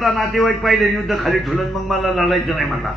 होता नातेवाईक पाहिले युद्ध खाली ठुलन मग मला लढायचं नाही म्हणला.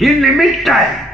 ही निमित्त आहे.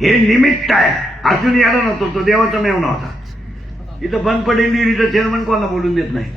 हे निमित्त आहे. अजून यायला नव्हतो तो देवाचा मेवणा होता. इथं बंद पडेल इथं चेअरमन कोणाला बोलून देत नाही.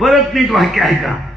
परत नीट वाक्य आहे का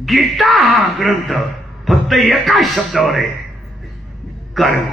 गीता हा ग्रंथ फक्त एकाच शब्दावर आहे. कर्म.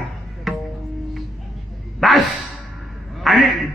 बस. आणि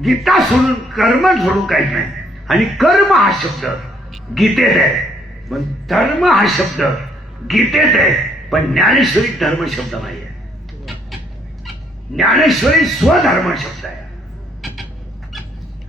गीता सोडून कर्म सोडून काहीच नाही. आणि कर्म हा शब्द. गीतेत आहे पण धर्म हा शब्द. गीतेत आहे पण ज्ञानेश्वरी धर्म शब्द नाही आहे ज्ञानेश्वरी स्वधर्म शब्द आहे.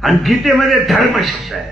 आणि गीतेमध्ये धर्म शब्द आहे.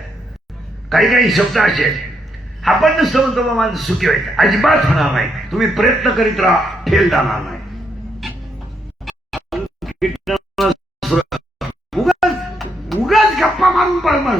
काही काही शब्द असे आहेत. आपण नुसतं म्हणतो बाबा सुखी व्हायचं अजिबात होणार नाही. तुम्ही प्रयत्न करीत राहा फेल जाणार नाही.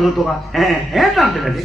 परमास होतो का? हे हे का ते?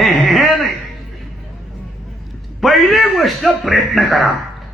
हे नाही. पहिली गोष्ट प्रयत्न करा.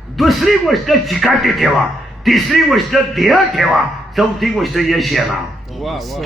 दुसरी गोष्ट चिकाटी ठेवा. तिसरी गोष्ट ध्येय ठेवा. चौथी गोष्ट यश येणार. वा वा.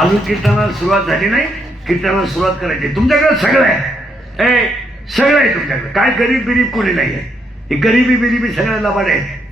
अजून कीर्तनाला सुरुवात झाली नाही? कीर्तनाला सुरुवात करायची. तुमच्याकडे सगळं. आहे ए सगळं आहे तुमच्याकडे. काय गरीब बिरीब कोणी नाही आहे ही गरिबी बिरीबी सगळ्याला लबाड आहे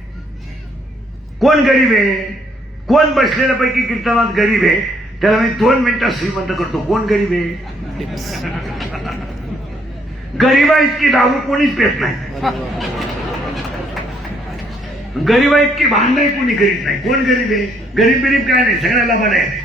कोण गरीब आहे? कोण बसलेल्यापैकी कीर्तनात गरीब आहे? त्याला मी दोन मिनिटात श्रीमंत करतो. कोण गरीब आहे? गरिबा इतकी दारू कोणीच पेत नाही. गरिबा इतकी भांडणही कोणी करीत नाही. कोण गरीब आहे? गरीब बिरीब काय नाही. सगळ्याला बरं आहे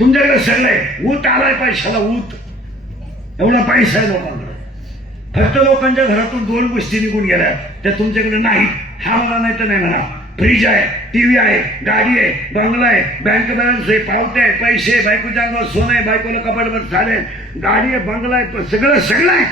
तुमच्याकडे सगळं आहे ऊत आलाय पैशाला ऊत. एवढा पैसा आहे लोकांकडे. फक्त लोकांच्या घरातून दोन गोष्टी निघून गेल्या. त्या तुमच्याकडे नाहीत. हा मला नाही तर नाही म्हणा. फ्रीज आहे टीव्ही आहे गाडी आहे बंगला आहे बँक बॅलन्स आहे पावते आहे पैसे बायकोच्या अंगावर सोनं आहे बायकोला कपाटभर झाले गाडी आहे बंगला आहे सगळं सगळं आहे.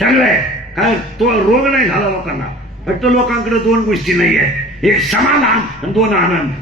सगळं आहे. कारण तो रोग नाही झाला लोकांना. फक्त लोकांकडे दोन गोष्टी नाही आहे एक समाधान आणि दोन आनंद.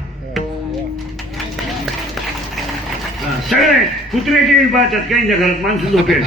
हा, सगळं आहे. कुत्र्याची काहींच्या घरात माणसं झोपेल.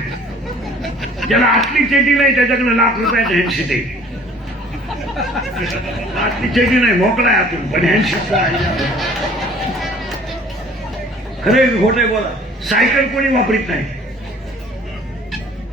ज्याला आतली चेटी नाही त्याच्याकडे लाख रुपयाचं हेडशीट आहे. आतली चेटी नाही मोकळा आहे आतून पण ह्यांशी खरे खोटे बोला? सायकल कोणी वापरीत नाही.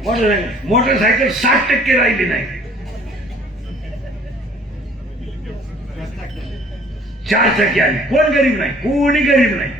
मोटरसायकल मोटरसायकल साठ टक्के राहिली नाही. चार चाकी आली. कोण गरीब नाही? कोणी गरीब नाही.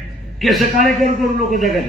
केस काळे करू करू लोक जगत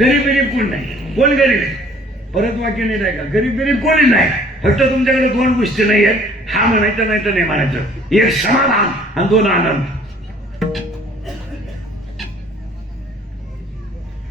गरीब गरीब कोण नाही? कोण गरीब आहे? परत वाक्य नाही आहे का? गरीब गरीब कोणी नाही? फक्त तुमच्याकडे दोन गोष्टी नाही आहेत. हा म्हणायचं नाही तर नाही म्हणायचं. एक समाधान आणि दोन आनंद.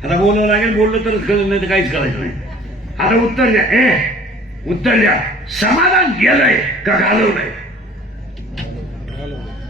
आता बोलावं लागेल बोललं तरच कळलं नाही तर काहीच करायचं नाही. आता उत्तर द्या. ए उत्तर द्या. समाधान गेलंय का घालवलंय?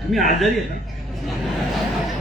तुम्ही आजारी आहे ना?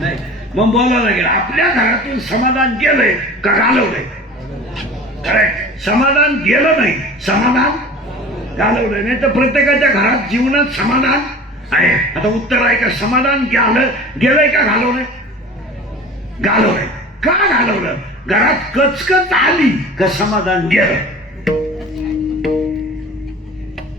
नाही. मग बोलावं लागेल. आपल्या घरातून समाधान गेलंय का घालवलंय? करेक्ट समाधान गेलं नाही. समाधान घालवलंय नाही. तर प्रत्येकाच्या घरात जीवनात समाधान आहे. आता उत्तर आहे का? समाधान गेलं गेलंय का घालवलंय? घालवलंय. का घालवलं? घरात कचकच आली का समाधान गेलं?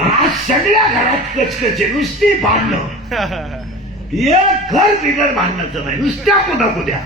आज सगळ्या घरात कचकचे नुसती भांडणं. एक घर बिगर भांडणाचं नाही. नुसत्या कुदा कुद्या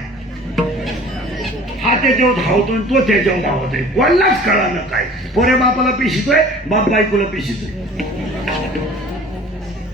हा त्याच्यावर धावतो आणि तो त्याच्यावर धावतोय कोणालाच कळालं काय. पोरे बापाला पिशितोय बाप बायकोला पिशितोय.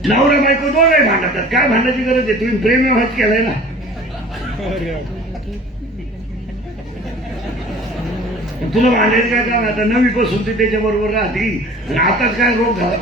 नवरा बायको दोघे भांडतात. काय भांडण्याची गरज आहे? तुम्ही प्रेम व्यवहार केलाय ना. तुला भांडायचं काय काम? आता नवी पासून ती त्याच्या बरोबर राहती. आणि आताच काय रोग झाला?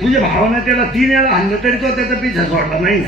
तुझ्या भावानं त्याला तीन वेळा हाणलं तरी तो त्याचा पिछा सोडला नाही.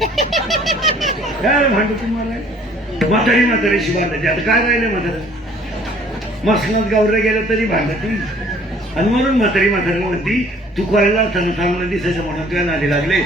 काय रे भांडू तुम्हाला? म्हातारी म्हातारी शिवाय आता काय राहिले म्हातारा? मसनात गावरे गेलं तरी भांडती. आणि म्हणून म्हातारी म्हातारी म्हणती तू कळला असताना चांगलं दिसायचं म्हणून तुझ्या नादी लागले.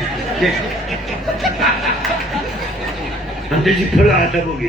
आणि त्याची फळं आता बघे.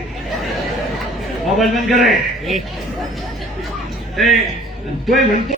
मोबाईल बंद कराय तोय म्हणतो